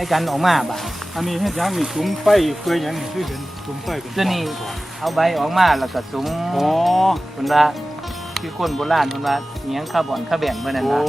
ให้กันออกมาบาดอันนี้เฮ็ดหยังนี่สุมไฟเคยหยังนี่คือเห็นสุมไฟเป็นตัวนี้เอาใบออกมาแล้วก็สุมอ๋อเพิ่นว่าคือคนโบราณเพิ่นว่าเอียงคาร์บอนคาร์แบนเพิ่นนั่นโอ้ล่ะ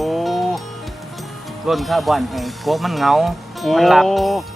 ร่นคาร์บอนให้กบมันเหงา โอ้มันหลับ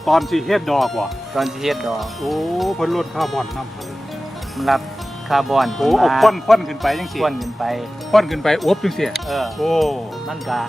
ตอนสิเฮ็ดดอกว่ะตอนสิเฮ็ดดอก โอ้เพิ่นลดคาร์บอนนำมันรับคาร์บอนโอ้เอาควันควันขึ้นไปจังซี่ควันขึ้นไปควันขึ้นไปอบจังซี่เออ โอ้มันก็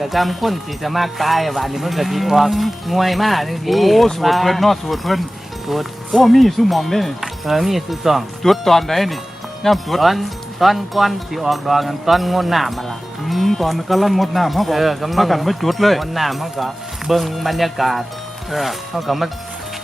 ก็จำคนสิจะมากตายบาดนี้มันก็สิออกงวยมาจังซี่โอ้สูตรเพิ่นเนาะสูตรเพิ่นสูตรโอ้มีสุหมองเด้นี่เออมีสุดสองจุดตอนไหนนี่ย่ำจุดตอนตอนก่อนสิออกดอกกันตอนงดน้ำมาล่ะอืมตอนกำลังงดน้ำเฮาก็เออกำลังพากันมาจุดเลยงดน้ำเขาก็เบิ่งบรรยากาศเออเขาก็มา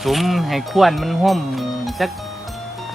สุมให้ควนมันห่มจัก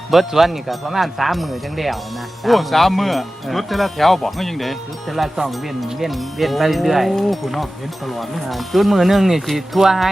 เบิดสวนนี่ก็ประมาณสามมือจังเดียวนะโอ้สามมื้อเออจุดแต่ละแถวบอกเฮายังไดจุดแต่ละสองเวียนเวียนเวียนไปเรื่อยโอ้ผู้น้องเห็นตลอดเลยๆอ่าจุดมือหนึงนี่สิทั่วให้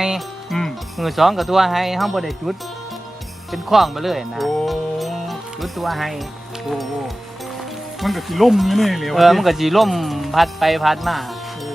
อืมมือสองก็ทั่วให้เฮาบ่ได้จุด เป็นคล้องไปเลยนะโอ้จุดทั่วให้โอ้โอ้มันก็สิล่มอยู่นี่เลยเออมันก็สิล่มพัดไปพัดมาโอ้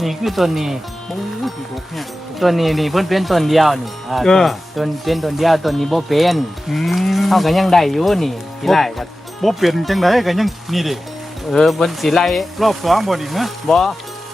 นี่คือต้นนี้ โอ้สิดกเนี่ยต้นนี้นี่เพิ่นเป็นต้นเดียวนี่อ่าเออ ต้นเป็นต้นเดียวต้นนี้บ่เป็นอืมเฮาก็ยังได้อยู่นี่สิไล่ก็บ่เป็นจังไดก็ยังนี่ดิเออบนสิไล่รอบสองบ่อีกนะบ่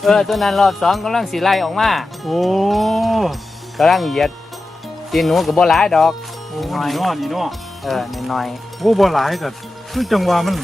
เออตัวนั้นรอบสองกำลังสิไล่ออกมาโอ้กำลังเหยียดตีนหนูก็บ่หลายดอก โอ้นี่เนาะนี่เนาะเออน้อยโอ้บ่หลายก็คือจังว่ามัน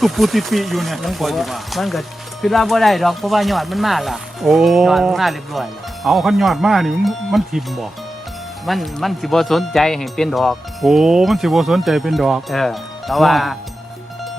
ตุปุติปิอยู่เนี่ยๆมันกก็ว่าสิว่ามันก็ คือว่าบ่ได้ดอกเพราะว่ายอดมันมาล่ะโอ้ยอดมันมาเรียบร้อยแล้วเอาคันยอดมานี่มันมันทิ่มบ่มันมันสิบ่สนใจให้เป็นดอก โอ้มันสิบ่สนใจเป็นดอก เออ แต่ว่า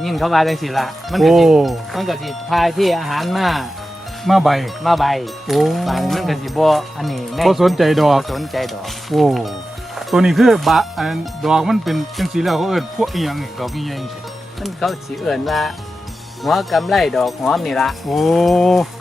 ยินเขาว่าจังซี่ล่ะมันก็โอ้สิมันก็สิพาที่อาหารมามาใบมาใบโอ้ใบมันก็สิบ่อันนี้แบ่สนใจดอกบ่สนใจดอก โอ้ตัวนี้คือบะอันดอกมันเป็นจังสีแล้วเขาเอิ้นพวกอีหยังนี่ดอกอีหยังสิมันเขาสิเอิ้นว่า หัวกำไรดอกหอมนี่ล่ะโอ้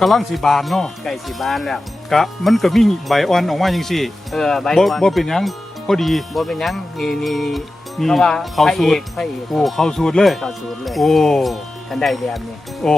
กำลังสิบานเนาะใกล้สิบานแล้วกะมันก็มีใบอ่อนออกมาจังซี่เออใบบ่อ่อนบ่เป็นหยังพอดีบ่เป็นหยังนี่นี่นี่เพราะว่าเข้าพระสูเอตรกพระเอกโอ้เข้าสูตรเลย เข้าสูตรเลยโอ้กันได้แบบนี้โอ้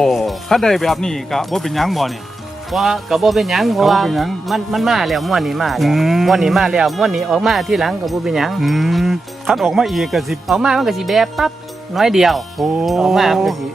คันได้แบบนี้กะบ่เป็นหยังบ่นี่ เพราะก็บ่เป็นหยังเพราะว่าก็บ่เป็นหยังมันมันมาแล้วม้วนนี้มาอืแล้วมม้วนนี้มาแล้วม้วนนี้ออกมาที่หลังก็บ่เป็นหยังอืมคันออกมาอีกก็สิออกมามันก็สิแบบปั๊บน้อยเดียว โอ้ออกมามันก็สิ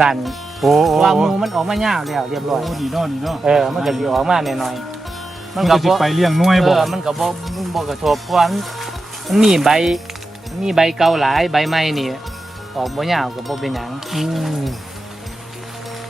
สั้นโอ้ๆเพโอ้ราะว่าหมูมันออกมายาวแล้วเรียบร้อย โอ้นี่เนาะนี่เนาะเออ มันก็สิออกมาหน่อยๆมันก็สิไปเลี้ยงหน่วยเอบ่อมันก็บ่มันบ่กระทบเพราะว่ามันมันมีใบมันมีใบเก่าหลายใบใหม่นี่ออกบ่ยาวก็บ่เป็นหยังโอ้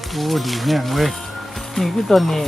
โอ้ดีแฮงเว้ย นี่คือต้นนี้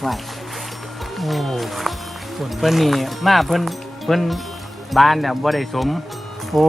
ไว้โอ้ต้นเพิ่นนี่มาเพิ่นเพิ่นบานแล้วบ่ได้สม โอ้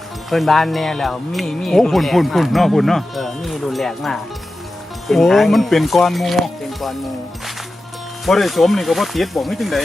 เพิ่นบานแน่แล้วมีมีโอ้รุ่พุ่นแรกพุ่นพุ่นมาเนาะพุ่นเนาะเออมีรุ่นแรกมาโอ้ทางมันเป็นก้อนหมูเป็นก้อนหมูบ่ได้สมนี่ก็บ่ติดบ่คือจังได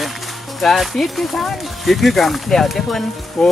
ก็ติดคือกันติดคือกันแล้วแต่เพิ่นโอ้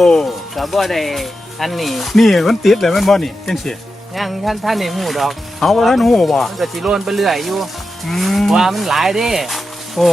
ก็บ่ได้อันนี้ นี่มันติดเลยแมันบ่นี่จังซี่ยังท่านท่านได้ฮู้ดอกเฮาบ่ทันฮู้บ่มันก็สิโลนไปเรื่อยอยู่อืเพมราะว่ามันหลายเด้โอ้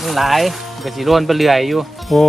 มันหลายมันก็สิโลนไปเรื่อยอยู่โอ้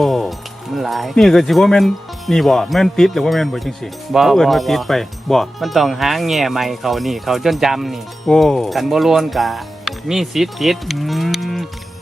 มันหลาย นี่ก็สิบ่แม่น นี่บ่แม่นติดหรือว่าแม่นบ่จังซี่บ่เขาเอิ้นว่าบ่ ติดไปบ่มันต้องหาแง่ใหม่เขานี่เขาจนจำนี่ โอ้กันบ่โลนก็มีสิทธิ์ติดอืม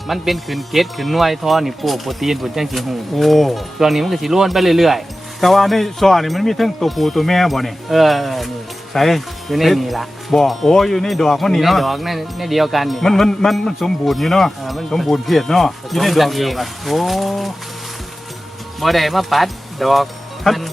มันเป็นขืนเกล็ดขืนหน่วยทอนี่ปลูกโปรตีนปุ่นจังสิฮู้โอ้ช่วงนี้มันก็สิโลนไปเรื่อยแต่ว่าในซอนี่มันมีทั้งตัวผู้ตัวแม่บ่นี่ๆ เออเออนี่ใส่อยู่ในนี่ล่ะบ่โอ้อยู่ในดอกมันนี่ในเนาะดอกในในเดียวกันนี่มันมันมันมันสมบูรณ์อยู่เนาะเออมันสมบูรณ์เพียรเนาะผอสมยู่ในดอกเดียวกักันนเองโอ้บ่ได้มาปัด ดอกครับมัน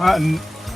ว่าอัน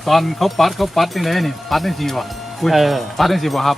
ตอนเขาปัดเขาปัดจังไดนี่ปัดจังซี่บ่อุ้ยเออ ปัดจังซี่บ่ครับ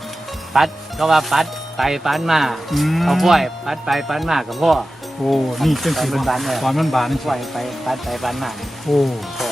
ปัดก็ว่าปัดไปปัดมาอืมเอาพ่อยปัดไปปัดมากับพ่อ โอ้นี่จังซี่ตอนมันบานเออตอนมันบานจังพ่ซี่อยไปปัดไปปัดมาโอ้พ่อ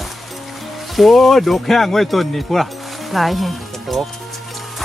โอ้ยดอกแห้งไว้ต้นนี่พุ่นล่ะหลายแฮงกระดก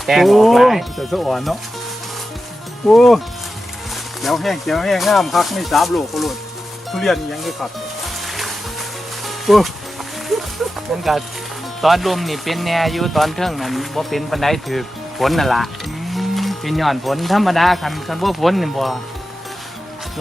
แตงออกหลายโจะสะอ่อนเนาะโอ้เจียวแห้งเจียวแห้งงามคักนี่สามโลกก็โลดทุเรียนอิหยังคือขัดโอ้ มันก็ตอนลมนี่เป็นแน่อยู่ตอนเทิงนั่นบ่เป็นปานใดถือฝนนั่นล่ะอืมเป็นย้อนฝนธรรมดาคันคันบ่ฝนนี่บ่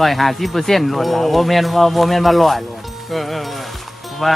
ร้อยห้าสิบเปอร์เซ็นต์ล้วนละบ่แม่นว่าบ่แม่นว่าร้อยล้วนเออเออเออเพราะว่า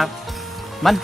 มัน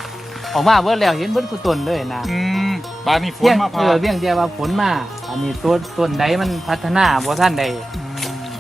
ออกมาเบิดแล้วเห็นเบิดกูต้นเลยนะอืมบานนี้ฝเพีนยงมาเอพาอเพียงแต่ว่าฝนมาอันนี้ต้นต้นใดมันพัฒนาบ่ทันใดอืม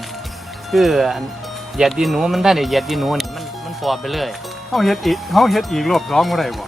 คืออันเหยียดดินหนูมันถ้าได้เหยียดดินหนูนี่มันมันปอไปเลย เขาเฮ็ดอีกเขาเฮ็ดอีกรอบสองบ่ได้บ่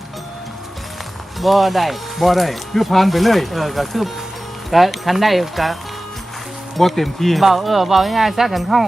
บ่ได้บ่ได้คือผ่านไปเลยเออก็คือก็คันได้ก็บ่เต็มที่เบาเออเบาง่ายๆซะกันเข้า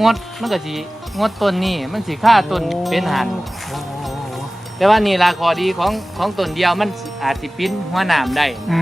งดมันก็สิงดต้นนี้มันสิค่าต้นเป็นหันโอ้โอ้โอ้แต่ว่านี่ราคอดีของของต้นเดียวมันสิอาจสิปิ้นหัวหนามได้อื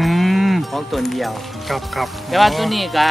มของต้นเดียว ครับครับแต่ว่าตัวนี้ก็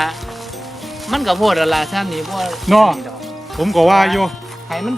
มันก็โพดอะไรซ้ำนี่บ่เนาะดอกผมก็ว่าอยู่ให้มัน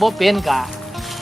บ่เป็นกะ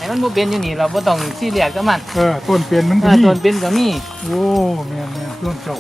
ให้มันบ่เป็นอยู่นี่เราบ่ต้องซีเรียสกับมันเออต้นเป็นมันก็เออมีต้นเป็นก็มีโอ้แม่นแม่นต้นเจ้า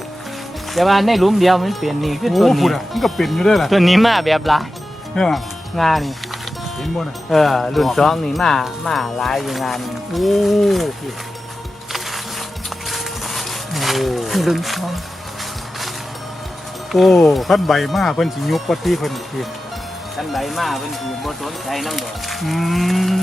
แต่ว่าในหลุมเดียวมันเป็นนี่คือโอ้ต้นพูนี้ดอะมันก็เป็นอยู่ได้อล่ะต้นนี้มาแบบหลายเนี่ยงานนี่เห็นบ่น่ะเออรุ่นสองนี่มามาหลายอยู่งานนี่โอ้โอ้นี่รุ่นสองโอ้คันใบมาเพิ่นสิยกกว่าที่เพิ่นสิท่านใดมาเพิ่นสิบ่สนใจนำดอกอื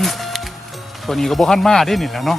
ม ตัวนี้ก็บ่คันมาได้นี่แหละเนาะ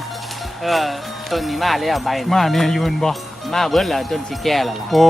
เออต้นนี้มาแล้วใบมาเนี่ยอยู่แม่นบ่มาเบิดแล้วจนสิแก่แล้วล่ะโอ้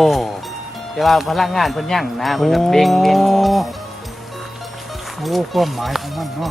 แต่ว่าพลังงานเพิ่นยังนะเพิ่นก็เบ่งเบ่งออก โอ้ความหมายของมันเนาะ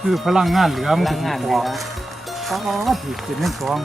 คือพลังงานเหลือพมันลัก็งสิงานพเลอยนะอ๋อสิเป็นทั้งสอง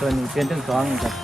ตัวนี้เป็นทั้งสองนี่ครับ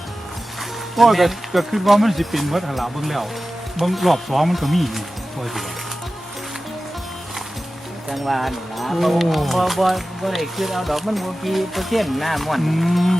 โอ้ยก็ก็คิดว่ามันสิเป็นหมดหั่นล่ะเบิ่งแล้วเบิ่งรอบสองมันก็มีนี่ว่าสิว่า จังหวานี่ล่ะโอ้บ่บ่บ่บ่ได้คิดเอาดอกมันบ่กี่เปอร์เซ็นต์หน้าม่วนอืม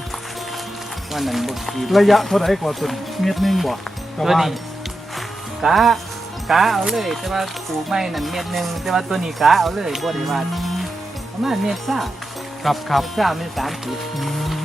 ม่วนนั้นบ่กี่ระยะเท่าไหร่กว่าต้นเมตรหนึงบ่ตัวนี้กะกะเอาเลย แต่ว่าปลูกไม้นั่นเม็ดหนึงแต่ว่าตัวนี้กะเอาเลยบ่ได้ว่าประมาณเม็ดซ่าครับครับเม็ดซ่าเม็ด30อืม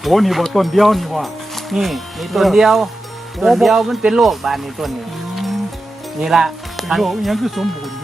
โอ้นี่บ่ต้นเดียวนี่ว่านี่มีต้นเดียวโอ้ต้นเดียวมันเป็นโรคบานนี้ต้นนี้อืมนี่ล่ะเป็นโรคอิหยังคือสมบูรณ์อยู่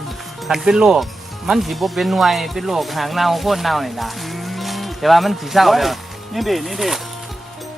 คันเป็นโรคมันสิบ่เป็นหน่วยเป็นโรคหางเน่าโคนเน่านี่ล่ะอืมแต่ว่ามันสิเศร้าเด้อนี่เด้นี่เด้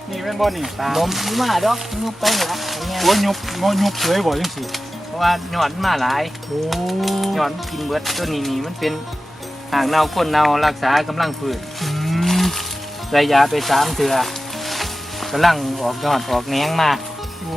นี่แม่นบ่นี่ตาลมมาดอกยุบไปนี่ล่ะอย่างเงี้ยหัวยุบงอยุบเฉยบ่จังซี่เพราะว่าหย่อนมาหลาย โอ้หย่อนกินเบิดตัวนี้นี่มันเป็นหางเน่าคนเน่ารักษากำลังพืชอืมใส่ยาไปสามเถื่อกำลังออกยอดออกแหนงมาโอ้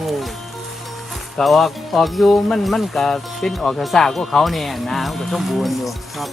ก็ออกออกอยู่มันมันก็เป็นออกกระซ่าก็เขาเนี่ยนะมันก็สมบูรณ์อยู่ครับ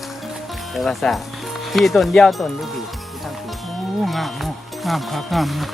แต่ว่าซ่าที่ต้นเดียวต้นทุกทีที่ทั้งทีโอ้งามเนาะงามครับงามเนาะ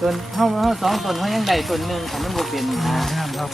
ต้นเฮาเฮาสองต้นเฮายังได้ต้นหนึงถ้ามันบ่เป็นนะงามครับ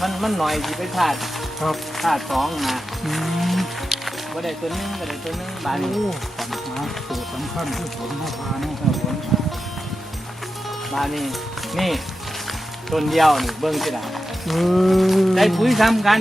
มันมันหน่อยสิไปพลาดครับ พลาดสองนะอืมบ่ได้ต้นหนึงก็ได้ต้นหนึงบาดนี้ โอ้ปัญหาตัวสำคัญคือผลมะพร้าวเนาะเออผลบาดนี้นี่ ต้นเดียวนี่เบิ่งสิล่ะเออได้ปุ๋ยซ้ำกัน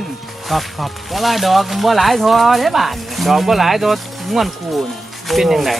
ครับครับแต่ว่าดอกบ่หลายทอเด้บาดนี้ดอกบ่หลายตัวม่วนคูนี่เป็นจังได